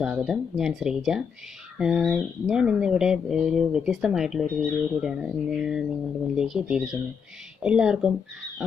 സ്വാഗതം. ഞാൻ ശ്രീജ. ഞാൻ ഇന്നിവിടെ ഒരു വ്യത്യസ്തമായിട്ടുള്ള ഒരു വീഡിയോയിലൂടെയാണ് നിങ്ങളുടെ മുന്നിലേക്ക് എത്തിയിരിക്കുന്നത്. എല്ലാവർക്കും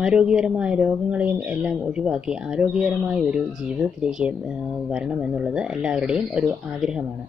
ആരോഗ്യകരമായ രോഗങ്ങളെയും എല്ലാം ഒഴിവാക്കി ആരോഗ്യകരമായ ഒരു ജീവിതത്തിലേക്ക് വരണമെന്നുള്ളത് എല്ലാവരുടെയും ഒരു ആഗ്രഹമാണ്.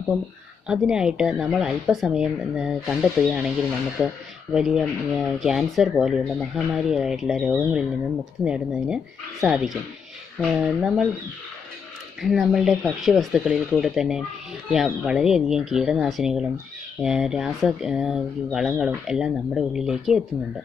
അപ്പം അതിനായിട്ട് നമ്മൾ അല്പസമയം കണ്ടെത്തുകയാണെങ്കിൽ നമുക്ക് വലിയ ക്യാൻസർ പോലെയുള്ള മഹാമാരിയായിട്ടുള്ള രോഗങ്ങളിൽ നിന്നും മുക്തി നേടുന്നതിന് സാധിക്കും. നമ്മൾ നമ്മളുടെ ഭക്ഷ്യവസ്തുക്കളിൽ കൂടെ തന്നെ വളരെയധികം കീടനാശിനികളും രാസ വളങ്ങളും എല്ലാം നമ്മുടെ ഉള്ളിലേക്ക് എത്തുന്നുണ്ട്.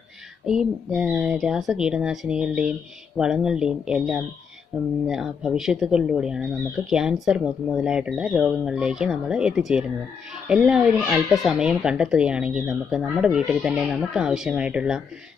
ഈ രാസ കീടനാശിനികളുടെയും വളങ്ങളുടെയും എല്ലാം ഭവിഷ്യത്തുകളിലൂടെയാണ് നമുക്ക് ക്യാൻസർ മുതലായിട്ടുള്ള രോഗങ്ങളിലേക്ക് നമ്മൾ എത്തിച്ചേരുന്നത്. എല്ലാവരും അല്പസമയം കണ്ടെത്തുകയാണെങ്കിൽ നമുക്ക് നമ്മുടെ വീട്ടിൽ തന്നെ നമുക്ക് ആവശ്യമായിട്ടുള്ള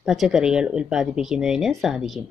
പച്ചക്കറികൾ ഉൽപ്പാദിപ്പിക്കുന്നതിന് സാധിക്കും.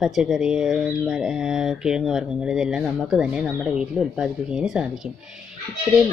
പച്ചക്കറി കിഴങ്ങ് വർഗങ്ങൾ ഇതെല്ലാം നമുക്ക് തന്നെ നമ്മുടെ വീട്ടിൽ ഉൽപ്പാദിപ്പിക്കുന്നതിന് സാധിക്കും. ഇത്രയും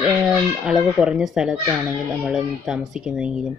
അളവ് കുറഞ്ഞ സ്ഥലത്താണെങ്കിൽ നമ്മൾ താമസിക്കുന്നതെങ്കിലും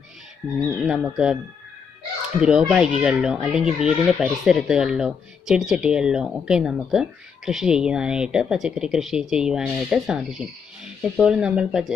നമുക്ക് ഗ്രോ ബാഗുകളിലോ അല്ലെങ്കിൽ വീടിന്റെ പരിസരത്തുകളിലോ ചെടിച്ചട്ടികളിലോ ഒക്കെ നമുക്ക് കൃഷി ചെയ്യുവാനായിട്ട് പച്ചക്കറി കൃഷി ചെയ്യുവാനായിട്ട് സാധിക്കും. ഇപ്പോൾ നമ്മൾ പച്ച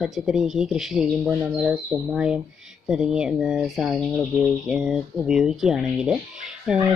പച്ചക്കറിക്ക് കൃഷി ചെയ്യുമ്പോൾ നമ്മൾ കുമ്മായം തുടങ്ങിയ സാധനങ്ങൾ ഉപയോഗി ഏ, ഉപയോഗിക്കുകയാണെങ്കിൽ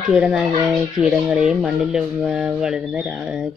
കീടനാ കീടങ്ങളെയും മണ്ണിൽ വളരുന്ന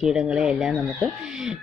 കീടങ്ങളെയെല്ലാം നമുക്ക്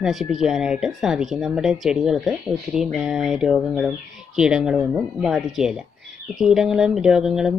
നശിപ്പിക്കുവാനായിട്ട് സാധിക്കും. നമ്മുടെ ചെടികൾക്ക് ഒത്തിരി രോഗങ്ങളും കീടങ്ങളും ഒന്നും ബാധിക്കുകയില്ല. കീടങ്ങളും രോഗങ്ങളും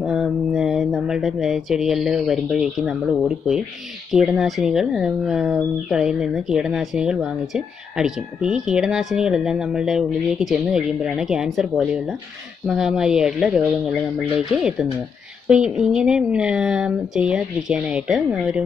നമ്മളുടെ ചെടികളിൽ വരുമ്പോഴേക്കും നമ്മൾ ഓടിപ്പോയി കീടനാശിനികൾ കടയിൽ നിന്ന് കീടനാശിനികൾ വാങ്ങിച്ച് അടിക്കും. അപ്പോൾ ഈ കീടനാശിനികളെല്ലാം നമ്മളുടെ ഉള്ളിലേക്ക് ചെന്ന് കഴിയുമ്പോഴാണ് ക്യാൻസർ പോലെയുള്ള മഹാമാരിയായിട്ടുള്ള രോഗങ്ങൾ നമ്മളിലേക്ക് എത്തുന്നത്. അപ്പോൾ ഇങ്ങനെ ചെയ്യാതിരിക്കാനായിട്ട് ഒരു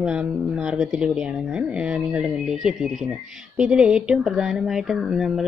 മാർഗത്തിലൂടെയാണ് ഞാൻ നിങ്ങളുടെ മുന്നിലേക്ക് എത്തിയിരിക്കുന്നത്. അപ്പോൾ ഇതിൽ ഏറ്റവും പ്രധാനമായിട്ടും നമ്മൾ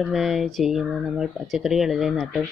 ചെയ്യുന്നത് നമ്മൾ പച്ചക്കറികളിലെ നട്ട്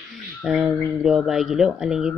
ഗ്രോ ബാഗിലോ അല്ലെങ്കിൽ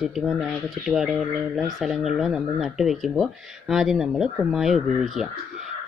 ചുറ്റുമോ ചുറ്റുപാടുകളിലുള്ള സ്ഥലങ്ങളിലോ നമ്മൾ നട്ടു വയ്ക്കുമ്പോൾ ആദ്യം നമ്മൾ കുമ്മായം ഉപയോഗിക്കുക.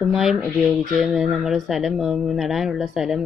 കുമ്മായം ഉപയോഗിച്ച് നമ്മൾ സ്ഥലം നടാനുള്ള സ്ഥലം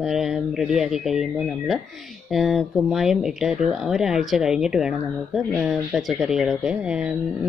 റെഡിയാക്കി കഴിയുമ്പോൾ നമ്മൾ കുമ്മായം ഇട്ട് ഒരു ഒരാഴ്ച കഴിഞ്ഞിട്ട് വേണം നമുക്ക് പച്ചക്കറികളൊക്കെ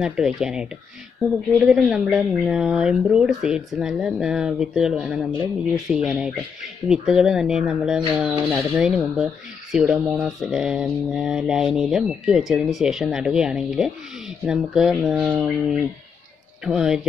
നട്ടു വയ്ക്കാനായിട്ട്. അപ്പോൾ കൂടുതലും നമ്മൾ ഇംപ്രൂവ്ഡ് സീഡ്സ് നല്ല വിത്തുകൾ വേണം നമ്മൾ യൂസ് ചെയ്യാനായിട്ട്. ഈ വിത്തുകൾ തന്നെ നമ്മൾ നടുന്നതിന് മുമ്പ് സ്യൂഡോമോണോസ് ലൈനിൽ മുക്കി വെച്ചതിന് ശേഷം നടുകയാണെങ്കിൽ നമുക്ക്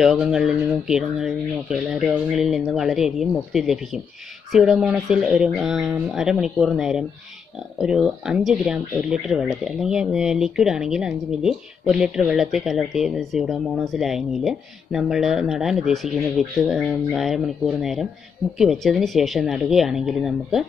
രോഗങ്ങളിൽ നിന്നും കീടങ്ങളിൽ നിന്നും ഒക്കെയുള്ള രോഗങ്ങളിൽ നിന്ന് വളരെയധികം മുക്തി ലഭിക്കും. സ്യൂഡോമോണസിൽ ഒരു അരമണിക്കൂർ നേരം ഒരു അഞ്ച് ഗ്രാം ഒരു ലിറ്റർ വെള്ളത്തിൽ അല്ലെങ്കിൽ ലിക്വിഡ് ആണെങ്കിൽ അഞ്ച് മില്ലി ഒരു ലിറ്റർ വെള്ളത്തിൽ കലർത്തിയ സ്യൂഡോമോണോസ് ലായനിയിൽ നമ്മൾ നടാൻ ഉദ്ദേശിക്കുന്ന വിത്ത് അരമണിക്കൂർ നേരം മുക്കി വെച്ചതിന് ശേഷം നടുകയാണെങ്കിൽ നമുക്ക്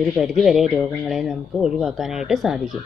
ഒരു പരിധി വരെ രോഗങ്ങളെ നമുക്ക് ഒഴിവാക്കാനായിട്ട് സാധിക്കും.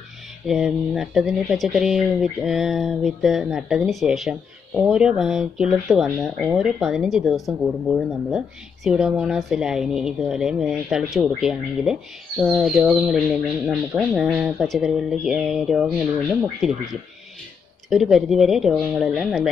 നട്ടതിന് പച്ചക്കറി വിത്ത് നട്ടതിന് ശേഷം ഓരോ കിളിർത്ത് വന്ന് ഓരോ പതിനഞ്ച് ദിവസം കൂടുമ്പോഴും നമ്മൾ സ്യൂഡോമോണാസ് ലായനി ഇതുപോലെ തളിച്ച് കൊടുക്കുകയാണെങ്കിൽ രോഗങ്ങളിൽ നിന്നും നമുക്ക് പച്ചക്കറികളിൽ രോഗങ്ങളിൽ നിന്നും മുക്തി ലഭിക്കും. ഒരു പരിധിവരെ രോഗങ്ങളെല്ലാം നല്ല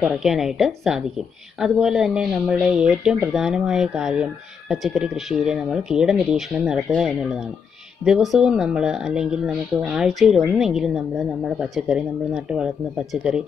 കുറയ്ക്കാനായിട്ട് സാധിക്കും. അതുപോലെ തന്നെ നമ്മളുടെ ഏറ്റവും പ്രധാനമായ കാര്യം പച്ചക്കറി കൃഷിയിൽ നമ്മൾ കീടനിരീക്ഷണം നടത്തുക എന്നുള്ളതാണ്. ദിവസവും നമ്മൾ അല്ലെങ്കിൽ നമുക്ക് ആഴ്ചയിൽ ഒന്നെങ്കിലും നമ്മൾ നമ്മുടെ പച്ചക്കറി നമ്മൾ നട്ടു വളർത്തുന്ന പച്ചക്കറി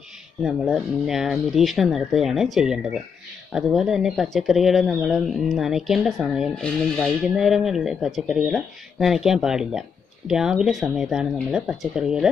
നമ്മൾ നിരീക്ഷണം നടത്തുകയാണ് ചെയ്യേണ്ടത്. അതുപോലെ തന്നെ പച്ചക്കറികൾ നമ്മൾ നനയ്ക്കേണ്ട സമയം എന്നും വൈകുന്നേരങ്ങളിൽ പച്ചക്കറികൾ നനയ്ക്കാൻ പാടില്ല. രാവിലെ സമയത്താണ് നമ്മൾ പച്ചക്കറികൾ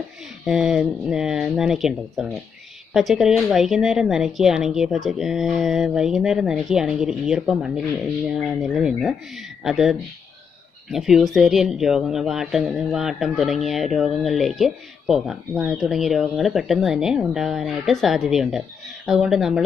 നനയ്ക്കേണ്ടത് സമയം. പച്ചക്കറികൾ വൈകുന്നേരം നനയ്ക്കുകയാണെങ്കിൽ പച്ച വൈകുന്നേരം നനയ്ക്കുകയാണെങ്കിൽ ഈർപ്പം മണ്ണിൽ നിലനിന്ന് അത് ഫ്യൂസേറിയൽ രോഗങ്ങൾ വാട്ടം വാട്ടം തുടങ്ങിയ രോഗങ്ങളിലേക്ക് പോകാം. തുടങ്ങിയ രോഗങ്ങൾ പെട്ടെന്ന് തന്നെ ഉണ്ടാകാനായിട്ട് സാധ്യതയുണ്ട്. അതുകൊണ്ട് നമ്മൾ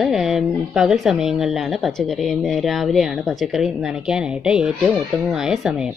പകൽ സമയങ്ങളിലാണ് പച്ചക്കറി രാവിലെയാണ് പച്ചക്കറി നനയ്ക്കാനായിട്ട് ഏറ്റവും ഉത്തമമായ സമയം.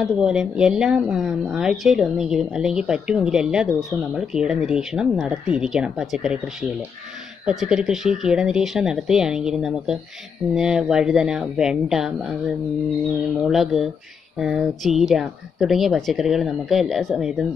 അതുപോലെ എല്ലാ ആഴ്ചയിലൊന്നെങ്കിലും അല്ലെങ്കിൽ പറ്റുമെങ്കിൽ എല്ലാ ദിവസവും നമ്മൾ കീടനിരീക്ഷണം നടത്തിയിരിക്കണം പച്ചക്കറി കൃഷിയിൽ. പച്ചക്കറി കൃഷി കീടനിരീക്ഷണം നടത്തുകയാണെങ്കിൽ നമുക്ക് വഴുതന വെണ്ട മുളക് ചീര തുടങ്ങിയ പച്ചക്കറികൾ നമുക്ക് എല്ലാ സമയത്തും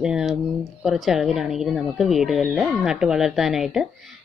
കുറച്ച് അളവിലാണെങ്കിലും നമുക്ക് വീടുകളിൽ നട്ടു വളർത്താനായിട്ട്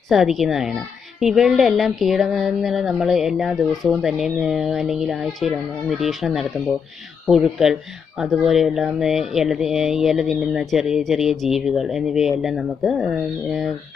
സാധിക്കുന്നതാണ്. ഇവകളുടെ എല്ലാം കീടനില നമ്മൾ എല്ലാ ദിവസവും തന്നെ അല്ലെങ്കിൽ ആഴ്ചയിലൊന്ന് നിരീക്ഷണം നടത്തുമ്പോൾ പുഴുക്കൾ അതുപോലെയുള്ള ഇല ഇല തിന്നുന്ന ചെറിയ ചെറിയ ജീവികൾ എന്നിവയെല്ലാം നമുക്ക്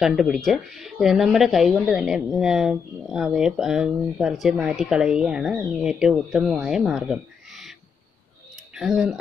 കണ്ടുപിടിച്ച് നമ്മുടെ കൈകൊണ്ട് തന്നെ അവയെ പറിച്ച് മാറ്റിക്കളയുകയാണ് ഏറ്റവും ഉത്തമമായ മാർഗം.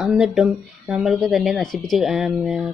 എന്നിട്ടും നമ്മൾക്ക് തന്നെ നശിപ്പിച്ച്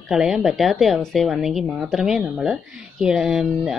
കളയാൻ പറ്റാത്ത അവസ്ഥ വന്നെങ്കിൽ മാത്രമേ നമ്മൾ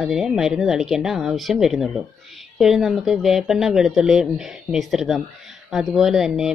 അതിനെ മരുന്ന് തളിക്കേണ്ട ആവശ്യം വരുന്നുള്ളൂ. പിന്നെ നമുക്ക് വേപ്പെണ്ണ വെളുത്തുള്ളി മിശ്രിതം അതുപോലെ തന്നെ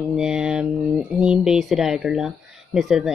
നീം ബേസ്ഡ് ആയിട്ടുള്ള മിശ്രിത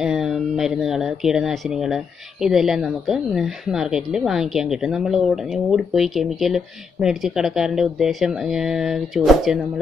മരുന്നുകൾ കീടനാശിനികൾ ഇതെല്ലാം നമുക്ക് മാർക്കറ്റിൽ വാങ്ങിക്കാൻ കിട്ടും. നമ്മൾ ഉടനെ ഓടിപ്പോയി കെമിക്കൽ മേടിച്ച് കടക്കാരന്റെ ഉദ്ദേശം ചോദിച്ച് നമ്മൾ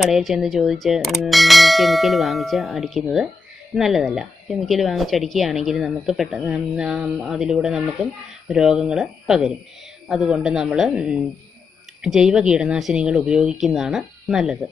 കടയിൽ ചെന്ന് ചോദിച്ച് കെമിക്കൽ വാങ്ങിച്ച് അടിക്കുന്നത് നല്ലതല്ല. കെമിക്കൽ വാങ്ങിച്ചടിക്കുകയാണെങ്കിൽ നമുക്ക് പെട്ടെന്ന് അതിലൂടെ നമുക്കും രോഗങ്ങൾ പകരും. അതുകൊണ്ട് നമ്മൾ ജൈവ കീടനാശിനികൾ ഉപയോഗിക്കുന്നതാണ് നല്ലത്.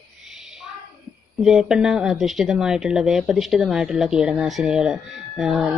വേപ്പെണ്ണ അധിഷ്ഠിതമായിട്ടുള്ള വേപ്പധിഷ്ഠിതമായിട്ടുള്ള കീടനാശിനികൾ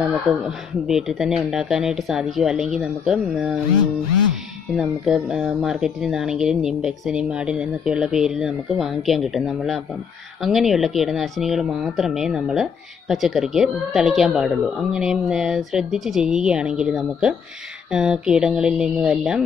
നമുക്ക് വീട്ടിൽ തന്നെ ഉണ്ടാക്കാനായിട്ട് സാധിക്കും അല്ലെങ്കിൽ നമുക്ക് നമുക്ക് മാർക്കറ്റിൽ നിന്നാണെങ്കിലും നിംബെക്സ് നിമാഡിൻ എന്നൊക്കെയുള്ള പേരിൽ നമുക്ക് വാങ്ങിക്കാൻ കിട്ടും. നമ്മൾ അപ്പം അങ്ങനെയുള്ള കീടനാശിനികൾ മാത്രമേ നമ്മൾ പച്ചക്കറിക്ക് തളിക്കാൻ പാടുള്ളൂ. അങ്ങനെ ശ്രദ്ധിച്ച് ചെയ്യുകയാണെങ്കിൽ നമുക്ക് കീടങ്ങളിൽ നിന്നുമെല്ലാം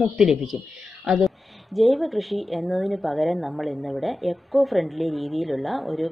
മുക്തി ലഭിക്കും. ജൈവ കൃഷി എന്നതിന് പകരം നമ്മൾ ഇന്നിവിടെ എക്കോ ഫ്രണ്ട്ലി രീതിയിലുള്ള ഒരു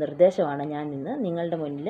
നിർദ്ദേശമാണ് ഞാൻ ഇന്ന് നിങ്ങളുടെ മുന്നിൽ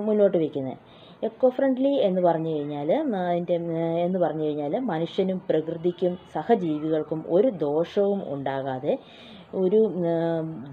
മുന്നോട്ട് വയ്ക്കുന്നത് എക്കോ ഫ്രണ്ട്ലി എന്ന് പറഞ്ഞു കഴിഞ്ഞാൽ അതിന്റെ എന്ന് പറഞ്ഞു കഴിഞ്ഞാൽ മനുഷ്യനും പ്രകൃതിക്കും സഹജീവികൾക്കും ഒരു ദോഷവും ഉണ്ടാകാതെ ഒരു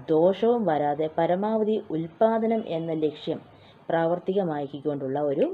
ദോഷവും വരാതെ പരമാവധി ഉൽപ്പാദനം എന്ന ലക്ഷ്യം പ്രാവർത്തികമാക്കിക്കൊണ്ടുള്ള ഒരു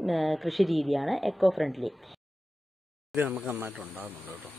കൃഷി രീതിയാണ് എക്കോ ഫ്രണ്ട്ലി നമുക്ക് നന്നായിട്ട് ഉണ്ടാകുന്നുണ്ട് കേട്ടോ.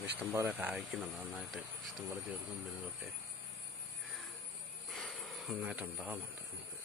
ഇഷ്ടംപോലെ കായ്ക്കുന്നുണ്ട് നന്നായിട്ട്. ഇഷ്ടംപോലെ ചെറുതും വലുതൊക്കെ നന്നായിട്ട് ഉണ്ടാകുന്നുണ്ട് നമുക്ക്.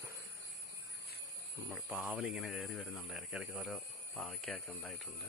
നമ്മൾ പാവലിങ്ങനെ കയറി വരുന്നുണ്ട്. ഇടയ്ക്കിടയ്ക്ക് ഓരോ പാവയ്ക്കൊക്കെ ഉണ്ടായിട്ടുണ്ട്.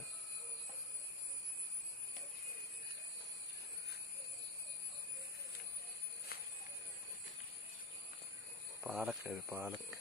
പാലക്ക പാലക്ക.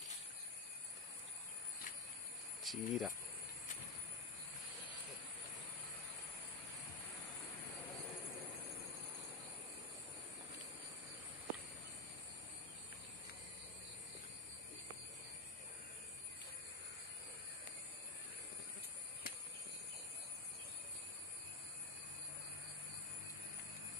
ചീര.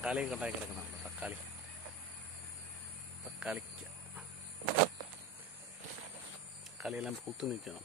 തക്കാളിയൊക്കെ കൊണ്ടായി കിടക്കണം. തക്കാളി. തക്കാളിക്ക. തക്കാളിയെല്ലാം പൂത്ത് നിൽക്കണം.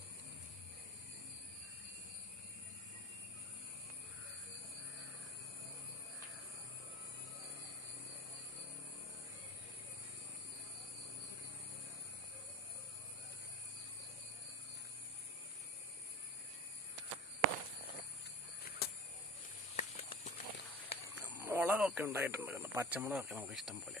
ഉണ്ടായിട്ടുണ്ട് പച്ചമുളക് പച്ചമുളകൊക്കെ നമുക്ക് ഇഷ്ടം പോലെ.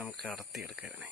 നമുക്ക് അടർത്തിയെടുക്കാൻ ഇങ്ങനെ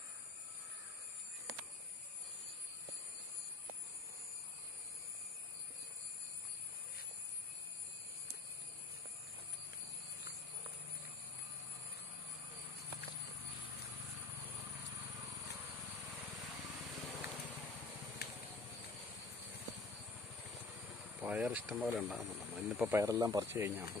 പയർ ഇഷ്ടം പോലെ ഉണ്ടാകുന്നുണ്ട് ഇന്നിപ്പോൾ പയറെല്ലാം പറിച്ചു കഴിഞ്ഞാണ്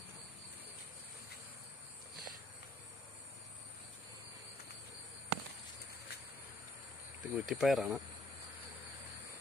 ഇത് കുറ്റിപ്പയറാണ്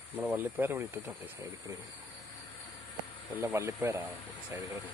നമ്മൾ വള്ളിപ്പയർ ഇവിടെ സൈഡിൽ കൂടി എല്ലാം വള്ളിപ്പയറാണ് സൈഡിൽ കൂടി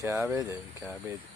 ക്യാബേജ് ക്യാബേജ്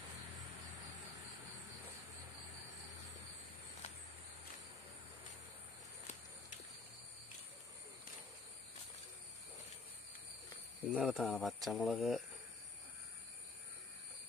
ഇന്നടത്താണ് പച്ചമുളക്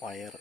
പയർ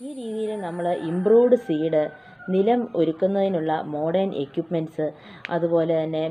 ഈ രീതിയിൽ നമ്മൾ ഇംപ്രൂവ്ഡ് സീഡ് നിലം ഒരുക്കുന്നതിനുള്ള മോഡേൺ എക്യുപ്മെന്റ്സ് അതുപോലെ തന്നെ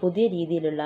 പുതിയ രീതിയിലുള്ള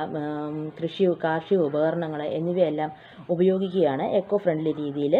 കൃഷി കാർഷിക ഉപകരണങ്ങൾ എന്നിവയെല്ലാം ഉപയോഗിക്കുകയാണ് എക്കോ ഫ്രണ്ട്ലി രീതിയിൽ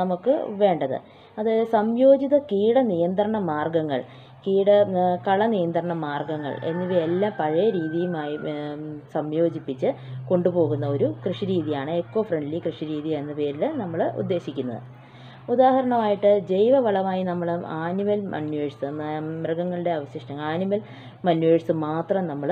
നമുക്ക് വേണ്ടത്. അതായത് സംയോജിത കീട നിയന്ത്രണ മാർഗങ്ങൾ കീട കള നിയന്ത്രണ മാർഗങ്ങൾ എന്നിവയെല്ലാം പഴയ രീതിയുമായി സംയോജിപ്പിച്ച് കൊണ്ടുപോകുന്ന ഒരു കൃഷി രീതിയാണ് എക്കോ ഫ്രണ്ട്ലി കൃഷി രീതി എന്ന പേരിൽ നമ്മൾ ഉദ്ദേശിക്കുന്നത്. ഉദാഹരണമായിട്ട് ജൈവവളമായി നമ്മൾ ആനിമൽ മന്യൂഴ്സ് മൃഗങ്ങളുടെ അവശിഷ്ടങ്ങൾ ആനിമൽ മന്യൂഴ്സ് മാത്രം നമ്മൾ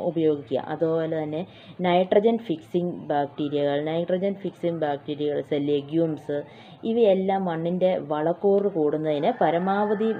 ഉപയോഗിക്കുക. അതുപോലെ തന്നെ നൈട്രജൻ ഫിക്സിംഗ് ബാക്ടീരിയകൾ നൈട്രജൻ ഫിക്സിംഗ് ബാക്ടീരിയകൾസ് ലെഗ്യൂംസ് ഇവയെല്ലാം മണ്ണിന്റെ വളക്കൂറ് കൂടുന്നതിന് പരമാവധി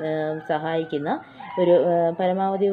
സഹായിക്കുന്ന ഒരു പരമാവധി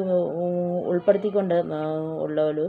ഉൾപ്പെടുത്തിക്കൊണ്ട് ഉള്ള ഒരു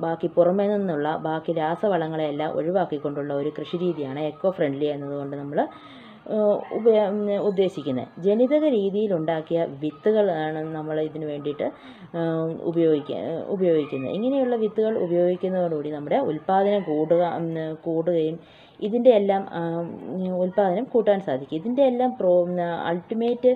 ബാക്കി പുറമേ നിന്നുള്ള ബാക്കി രാസവളങ്ങളെല്ലാം ഒഴിവാക്കിക്കൊണ്ടുള്ള ഒരു കൃഷി രീതിയാണ് എക്കോ ഫ്രണ്ട്ലി എന്നതുകൊണ്ട് നമ്മൾ ഉദ്ദേശിക്കുന്നത് ജനിതക രീതിയിലുണ്ടാക്കിയ വിത്തുകളാണ് നമ്മൾ ഇതിന് വേണ്ടിയിട്ട് ഉപയോഗിക്കുക ഉപയോഗിക്കുന്നത് ഇങ്ങനെയുള്ള വിത്തുകൾ ഉപയോഗിക്കുന്നതോടുകൂടി നമ്മുടെ ഉൽപ്പാദനം കൂടുക കൂടുകയും ഇതിന്റെ എല്ലാം ഉൽപ്പാദനം കൂട്ടാൻ സാധിക്കും. ഇതിന്റെ എല്ലാം പ്രോ അൾട്ടിമേറ്റ്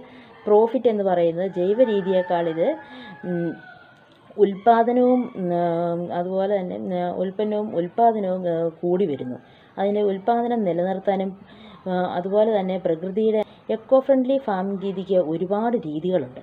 പ്രോഫിറ്റ് എന്ന് പറയുന്നത് ജൈവ രീതിയേക്കാൾ ഇത് ഉൽപാദനവും അതുപോലെ തന്നെ ഉൽപ്പന്നവും ഉൽപാദനവും കൂടി വരുന്നു. അതിന്റെ ഉൽപാദനം നിലനിർത്താനും അതുപോലെ തന്നെ പ്രകൃതിയുടെ എക്കോ ഫ്രണ്ട്ലി ഫാമിംഗ് രീതിക്ക് ഒരുപാട് രീതികളുണ്ട്.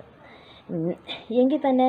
എങ്കിൽ തന്നെ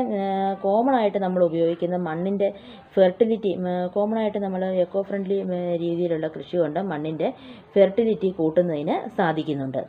കോമൺ ആയിട്ട് നമ്മൾ ഉപയോഗിക്കുന്ന മണ്ണിന്റെ ഫെർട്ടിലിറ്റി കോമൺ ആയിട്ട് നമ്മൾ എക്കോ ഫ്രണ്ട്ലി രീതിയിലുള്ള കൃഷി കൊണ്ട് മണ്ണിന്റെ ഫെർട്ടിലിറ്റി കൂട്ടുന്നതിന് സാധിക്കുന്നുണ്ട്.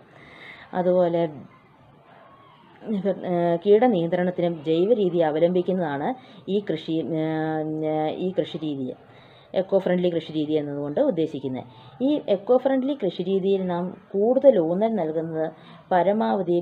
അതുപോലെ കീടനിയന്ത്രണത്തിനും ജൈവ രീതി അവലംബിക്കുന്നതാണ് ഈ കൃഷി ഈ കൃഷി രീതി എക്കോ ഫ്രണ്ട്ലി കൃഷി രീതി എന്നതുകൊണ്ട് ഉദ്ദേശിക്കുന്നത്. ഈ എക്കോ ഫ്രണ്ട്ലി കൃഷി രീതിയിൽ നാം കൂടുതൽ ഊന്നൽ നൽകുന്നത് പരമാവധി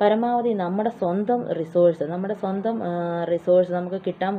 പരമാവധി നമ്മുടെ സ്വന്തം റിസോഴ്സ് നമ്മുടെ സ്വന്തം റിസോഴ്സ് നമുക്ക് കിട്ടാൻ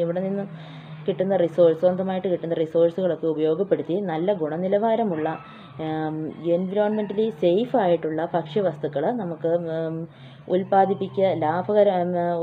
ഇവിടെ നിന്നും കിട്ടുന്ന റിസോഴ്സ് സ്വന്തമായിട്ട് കിട്ടുന്ന റിസോഴ്സുകളൊക്കെ ഉപയോഗപ്പെടുത്തി നല്ല ഗുണനിലവാരമുള്ള എൻവിറോൺമെന്റലി സേഫ് ആയിട്ടുള്ള ഭക്ഷ്യവസ്തുക്കൾ നമുക്ക് ഉൽപ്പാദിപ്പിക്കുക ലാഭകര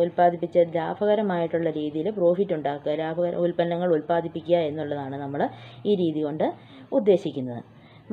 ഉൽപ്പാദിപ്പിച്ച് ലാഭകരമായിട്ടുള്ള രീതിയിൽ പ്രോഫിറ്റ് ഉണ്ടാക്കുക ലാഭകര ഉൽപ്പന്നങ്ങൾ ഉൽപ്പാദിപ്പിക്കുക എന്നുള്ളതാണ് നമ്മൾ ഈ രീതി കൊണ്ട് ഉദ്ദേശിക്കുന്നത്.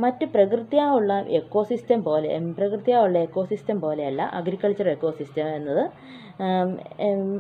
മറ്റ് പ്രകൃത്യാ ഉള്ള എക്കോസിസ്റ്റം പോലെ പ്രകൃതിയുള്ള പ്രകൃത്യാ ഉള്ള എക്കോസിസ്റ്റം പോലെയല്ല അഗ്രികൾച്ചർ എക്കോസിസ്റ്റം എന്നത്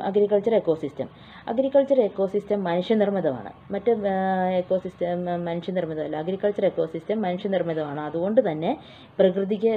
അഗ്രികൾച്ചർ എക്കോസിസ്റ്റം അഗ്രികൾച്ചർ എക്കോസിസ്റ്റം മനുഷ്യനിർമ്മിതമാണ്. മറ്റ് എക്കോസിസ്റ്റം മനുഷ്യനിർമ്മിതമല്ല. അഗ്രികൾച്ചർ എക്കോസിസ്റ്റം മനുഷ്യനിർമ്മിതമാണ്. അതുകൊണ്ട് തന്നെ പ്രകൃതിക്ക്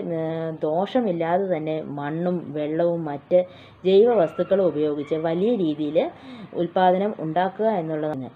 ദോഷമില്ലാതെ തന്നെ മണ്ണും വെള്ളവും മറ്റ് ജൈവ വസ്തുക്കളും ഉപയോഗിച്ച് വലിയ രീതിയിൽ ഉൽപ്പാദനം ഉണ്ടാക്കുക എന്നുള്ളതാണ്.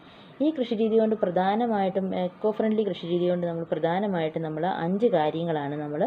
ഈ കൃഷി രീതി കൊണ്ട് പ്രധാനമായിട്ടും എക്കോ ഫ്രണ്ട്ലി കൃഷി രീതി കൊണ്ട് നമ്മൾ പ്രധാനമായിട്ടും നമ്മൾ അഞ്ച് കാര്യങ്ങളാണ് നമ്മൾ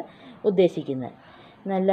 ഉദ്ദേശിക്കുന്നത്. നല്ല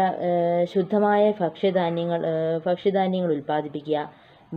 ശുദ്ധമായ ഭക്ഷ്യധാന്യങ്ങൾ ഭക്ഷ്യധാന്യങ്ങൾ ഉൽപ്പാദിപ്പിക്കുക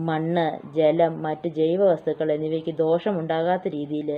മണ്ണ് ജലം മറ്റ് ജൈവ വസ്തുക്കൾ എന്നിവയ്ക്ക് ദോഷമുണ്ടാകാത്ത രീതിയിൽ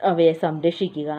അവയെ സംരക്ഷിക്കുക.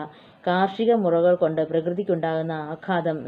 കാർഷിക മുറകൾ കൊണ്ട് പ്രകൃതിക്കുണ്ടാകുന്ന ആഘാതം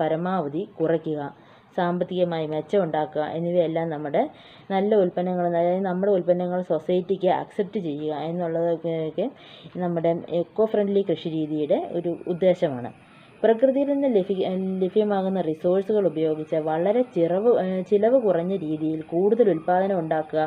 പരമാവധി കുറയ്ക്കുക. സാമ്പത്തികമായി മെച്ചമുണ്ടാക്കുക എന്നിവയെല്ലാം നമ്മുടെ നല്ല ഉൽപ്പന്നങ്ങൾ അതായത് നമ്മുടെ ഉൽപ്പന്നങ്ങൾ സൊസൈറ്റിക്ക് അക്സെപ്റ്റ് ചെയ്യുക എന്നുള്ളതൊക്കെ നമ്മുടെ എക്കോ ഫ്രണ്ട്ലി കൃഷി രീതിയുടെ ഒരു ഉദ്ദേശമാണ്. പ്രകൃതിയിൽ നിന്ന് ലഭി ലഭ്യമാകുന്ന റിസോഴ്സുകൾ ഉപയോഗിച്ച് വളരെ ചിറവ് ചിലവ് കുറഞ്ഞ രീതിയിൽ കൂടുതൽ ഉൽപ്പാദനം ഉണ്ടാക്കുക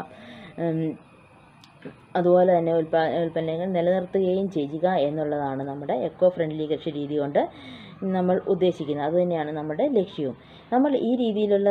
അതുപോലെ തന്നെ ഉൽപ്പാ ഉൽപ്പന്നങ്ങൾ നിലനിർത്തുകയും ചെയ്യുക എന്നുള്ളതാണ് നമ്മുടെ എക്കോ ഫ്രണ്ട്ലി കൃഷി രീതി കൊണ്ട് നമ്മൾ ഉദ്ദേശിക്കുന്നത്. അതുതന്നെയാണ് നമ്മുടെ ലക്ഷ്യവും. നമ്മൾ ഈ രീതിയിലുള്ള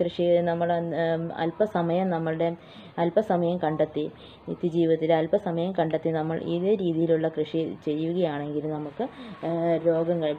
കൃഷി നമ്മൾ അല്പസമയം നമ്മളുടെ അല്പസമയം കണ്ടെത്തി നിത്യജീവിതത്തിൽ അല്പസമയം കണ്ടെത്തി നമ്മൾ ഇതേ രീതിയിലുള്ള കൃഷി ചെയ്യുകയാണെങ്കിൽ നമുക്ക് രോഗങ്ങൾ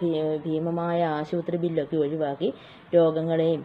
ഭീമമായ ആശുപത്രി ബില്ലൊക്കെ ഒഴിവാക്കി രോഗങ്ങളെയും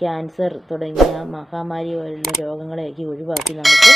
ക്യാൻസർ തുടങ്ങിയ മഹാമാരി പോലുള്ള രോഗങ്ങളെയൊക്കെ ഒഴിവാക്കി നമുക്ക്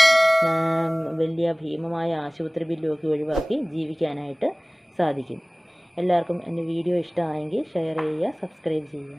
വലിയ ഭീമമായ ആശുപത്രി ബില്ലുമൊക്കെ ഒഴിവാക്കി ജീവിക്കാനായിട്ട് സാധിക്കും. എല്ലാവർക്കും എന്റെ വീഡിയോ ഇഷ്ടമായെങ്കിൽ ഷെയർ ചെയ്യുക സബ്സ്ക്രൈബ് ചെയ്യുക.